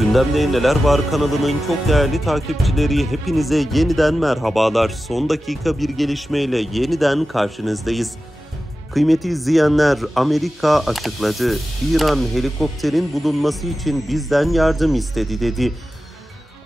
Gündemde Neler Var kanalının çok değerli takipçileri hepinize yeniden merhabalar. Son dakika bir gelişmeyle yeniden karşınızdayız. Kıymeti izleyenler Amerika açıkladı. İran helikopterin bulunması için bizden yardım istedi dedi.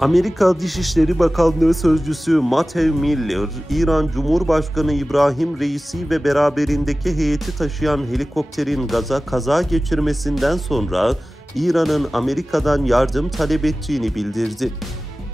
Amerika Dışişleri Bakanlığı Sözcüsü Matthew Miller, İran Cumhurbaşkanı İbrahim Reisi ve beraberindeki heyeti taşıyan helikopterin gaza kaza geçirmesinden sonra İran'ın Amerika'dan yardım talep ettiğini bildirdi.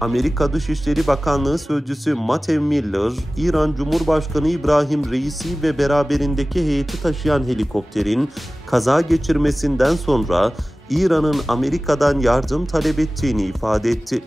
Amerika Dışişleri Bakanlığı Sözcüsü Matthew Miller, İran Cumhurbaşkanı İbrahim Reisi ve beraberindeki heyeti taşıyan helikopterin kaza geçirmesinden sonra İran'ın Amerika'dan yardım talep ettiğini ifade etti.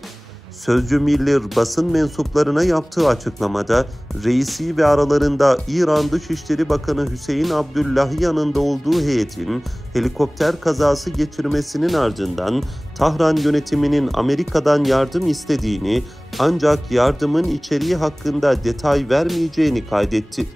Sözcü Miller basın mensuplarına yaptığı açıklamada reisi ve aralarında İran Dışişleri Bakanı Hüseyin Abdullahiyan'ın da olduğu heyetin helikopter kazası geçirmesinin ardından Tahran yönetiminin Amerika'dan yardım istediğini ancak yardımın içeriği hakkında detay vermeyeceğini kaydetti.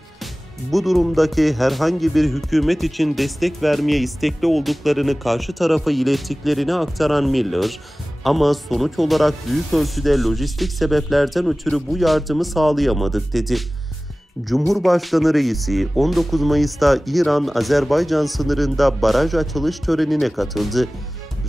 Bu durumdaki herhangi bir hükümet için destek vermeye istekli olduklarını karşı tarafa ilettiklerini aktaran Miller, ama sonuç olarak büyük ölçüde lojistik sebeplerden ötürü bu yardımı sağlayamadık dedi. Cumhurbaşkanı reisi 19 Mayıs'ta İran-Azerbaycan sınırında baraj açılış törenine katıldı.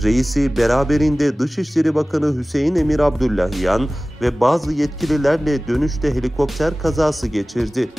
Reisi beraberinde Dışişleri Bakanı Hüseyin Emir Abdullahiyan ve bazı yetkililerle dönüşte helikopter kazası geçirdi.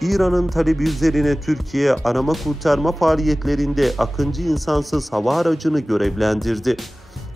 İran'ın talebi üzerine Türkiye arama kurtarma faaliyetlerinde Akıncı insansız hava aracını görevlendirdi.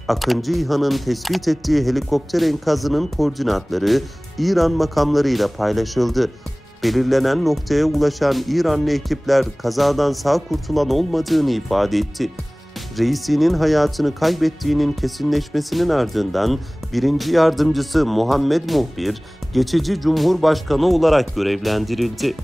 Akıncı İHA'nın tespit ettiği helikopter enkazının koordinatları İran makamlarıyla paylaşıldı. Belirlenen noktaya ulaşan İranlı ekipler kazadan sağ kurtulan olmadığını ifade etti. Reisinin hayatını kaybettiğinin kesinleşmesinin ardından birinci yardımcısı Muhammed Muhbir geçici cumhurbaşkanı olarak görevlendirildi.